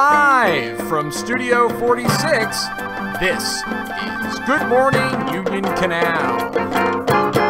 Live from Studio 46, this is Good Morning Union Canal.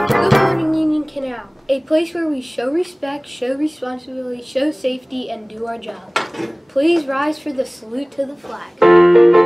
Good morning, Union Canal, a place where we show respect, show responsibility, show safety, and do our job. Please rise for the salute to the flag.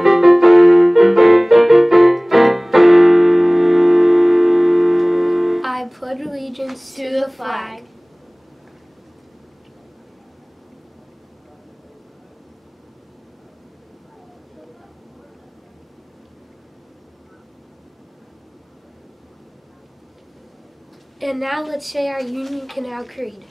And now let's say our Union Canal Creed.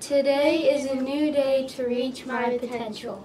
Today is a new day to reach my potential.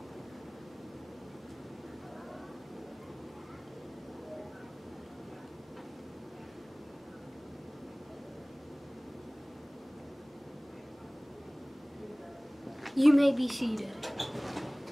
You may be seated.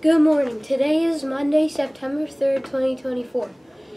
Good morning. Today is Monday, September 3rd, 2024.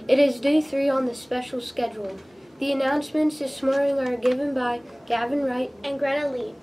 It is day three on the special schedule. The announcements this morning are given by Gavin Wright and Greta Lee.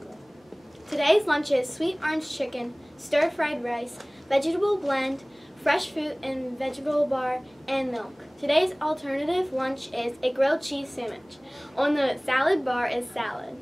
Today's lunch is sweet orange chicken, stir-fried rice, vegetable blend, fresh fruit and vegetable bar, and milk. Today's alternative lunch is a grilled cheese sandwich. On the salad bar is salad.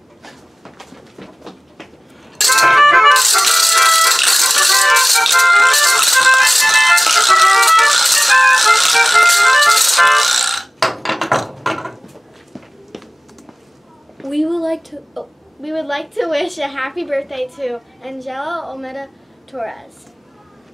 Like to wish a happy birthday to Angela Olmeda Torres.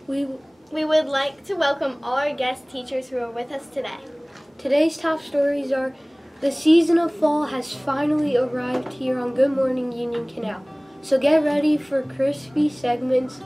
We we would like to welcome all our guest teachers who are with us today. Today's top stories are the season of fall has finally arrived here on Good Morning Union Canal. So get ready for crispy segments,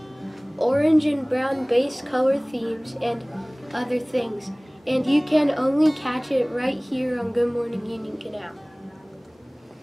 orange and brown base color themes, and other things. And you can only catch it right here on Good Morning Union Canal.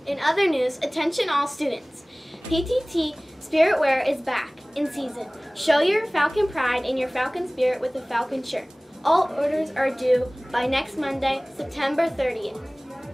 In other news, attention all students. PTT Spirit Wear is back in season. Show your Falcon pride and your Falcon spirit with a Falcon shirt. All orders are due by next Monday, September 30th.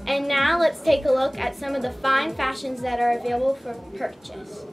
And now let's take a look at some of the fine fashions that are available for purchase.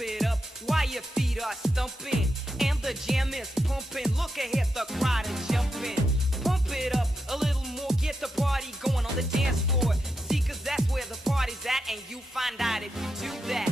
It up while your feet are stumping. And the jam is pumping. Look ahead, the crowd is jumping. Pump it up a little more, get the party going on the dance floor. See, cause that's where the party's at, and you find out if you do that.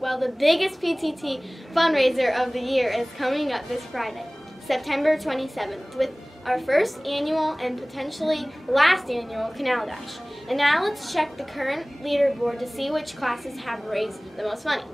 Well, the biggest PTT fundraiser of the year is coming up this Friday, September 27th, with our first annual and potentially last annual Canal Dash. And now let's check the current leaderboard to see which classes have raised the most money.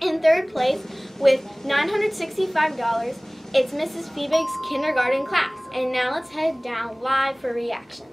In third place, with $965, it's Mrs. Feebig's kindergarten class. And now let's head down live for reactions.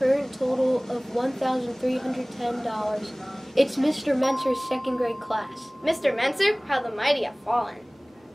Current total of $1,310. It's Mr. Menser's second grade class. Mr. Menser, how the mighty have fallen.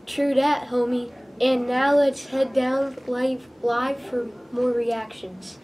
True that, homie. And now let's head down live, live for more reactions.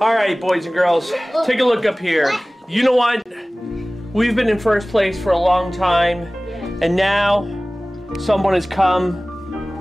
All right, boys and girls, take a look up here. You know what? We've been in first place for a long time, and now someone has come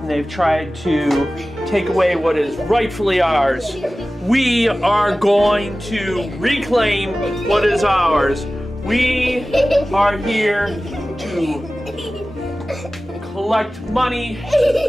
and they've tried to take away what is rightfully ours. We are going to reclaim what is ours. We are here to collect money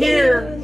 here,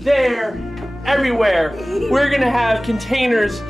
there, everywhere. We're gonna have containers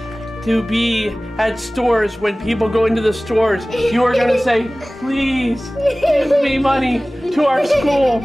to be at stores when people go into the stores. You are gonna say, please give me money to our school.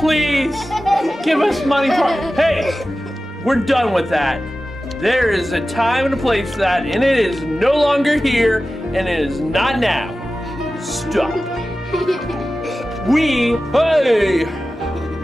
Please give us money for. Hey, we're done with that. There is a time and a place for that, and it is no longer here, and it is not now. Stop. We, hey,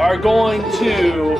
are going to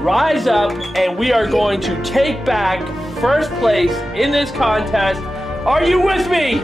rise up and we are going to take back first place in this contest. Are you with me?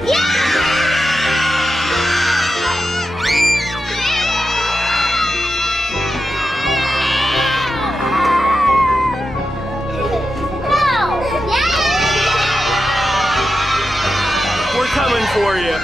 We're coming for you.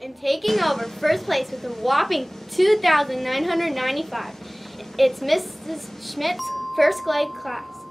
And taking over first place with a whopping 2,995. It's Mrs. Schmidt's first grade class.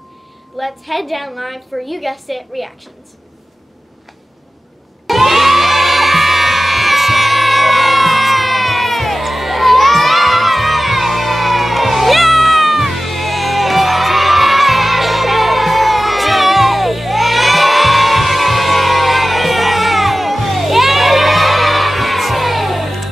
Let's head down live for, you guessed it, reactions.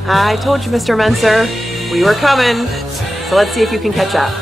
I told you, Mr. Menser, we were coming. So let's see if you can catch up.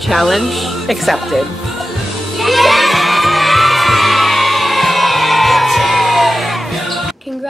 Challenge accepted.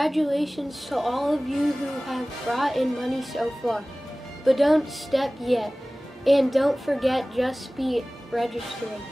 Congratulations to all of you who have brought in money so far. But don't step yet. And don't forget just be registering.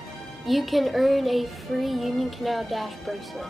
You can earn a free Union Canal Dash bracelet.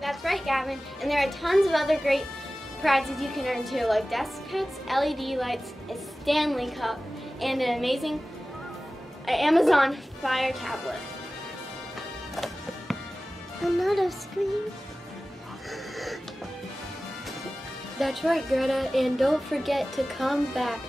That's right, Gavin. And there are tons of other great prizes you can earn too, like desk pets, LED lights, a Stanley Cup, and an amazing Amazon Fire tablet. Another screen. That's right, Greta, and don't forget to come back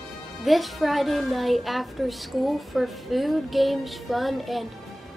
this Friday night after school for food, games, fun, and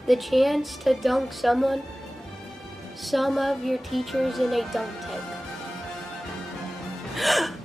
the chance to dunk someone, some of your teachers in a dunk tank.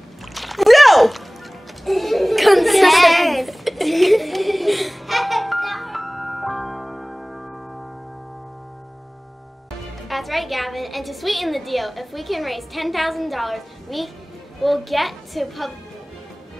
right, Gavin. And to sweeten the deal, if we can raise $10,000, we will get to pub-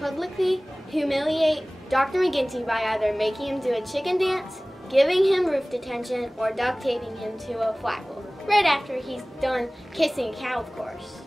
publicly humiliate Dr. McGinty by either making him do a chicken dance, giving him roof detention, or duct taping him to a flagpole. Right after he's done kissing a cow, of course.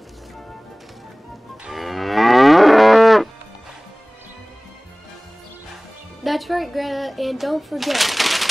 That's right, Greta, and don't forget.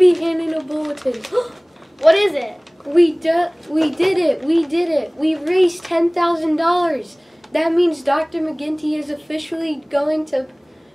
I'm beginning a bulletin. What is it? we do- we did it. We did it. We raised ten thousand dollars. That means Dr. McGinty is officially going to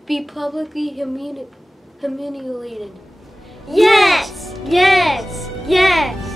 be publicly humili- humiliated. Yes! Yes! Yes!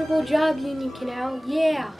Incredible job, Union Canal. Yeah.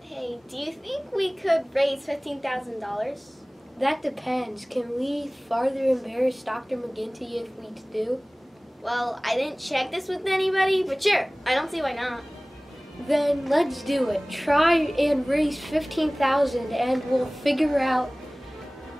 Hey, do you think we could raise $15,000? That depends. Can we farther embarrass Dr. McGinty if we do? Well, I didn't check this with anybody, but sure, I don't see why not. Then let's do it. Try and raise 15,000 and we'll figure out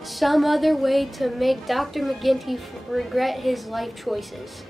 some other way to make Dr. McGinty regret his life choices.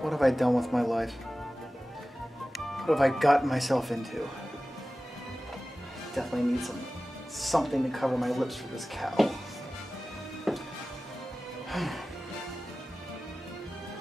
What have I done with my life? What have I gotten myself into? Definitely need some something to cover my lips for this cow.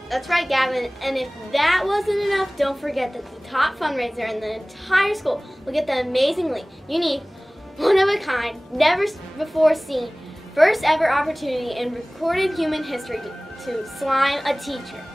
That's right, Gavin. And if that wasn't enough, don't forget that the top fundraiser in the entire school will get the amazingly unique, one of a kind, never before seen, first ever opportunity in recorded human history to, to slime a teacher.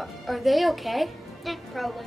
Are, are they okay? Yeah, probably.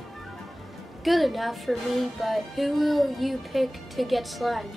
Good enough for me, but who will you pick to get slimed?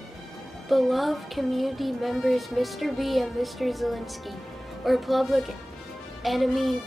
Beloved community members Mr. B and Mr. Zelinsky, or public enemy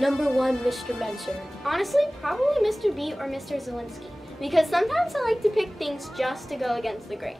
number one, Mr. Menser? Honestly, probably Mr. B or Mr. Zelensky. Because sometimes I like to pick things just to go against the grain.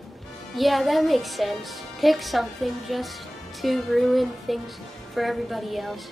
Yeah, that makes sense. Pick something just to ruin things for everybody else.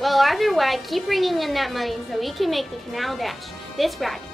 Well, either way, keep bringing in that money so we can make the Canal Dash this Friday.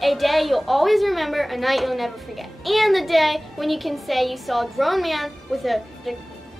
A day you'll always remember, a night you'll never forget. And the day when you can say you saw a grown man with a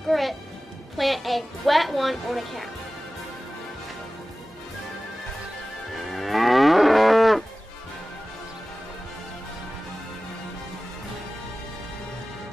grit plant a wet one on a cow.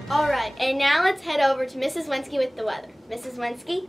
All right, and now let's head over to Mrs. Wensky with the weather. Mrs. Wensky?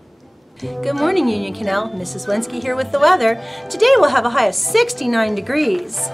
Good morning, Union Canal. Mrs. Wensky here with the weather. Today we'll have a high of 69 degrees.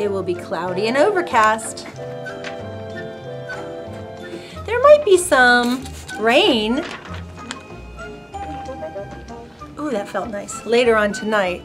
It will be cloudy and overcast. There might be some rain. Ooh, that felt nice. Later on tonight.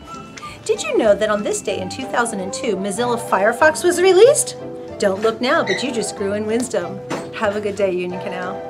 Did you know that on this day in 2002, Mozilla Firefox was released? Don't look now, but you just grew in wisdom. Have a good day, Union Canal.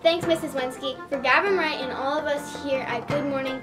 Thanks, Mrs. Wensky. For Gavin Wright and all of us here at Good Morning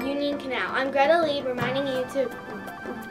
Union Canal, I'm Greta Lee reminding you to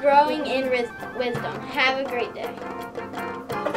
growing in wisdom. Have a great day.